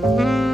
Música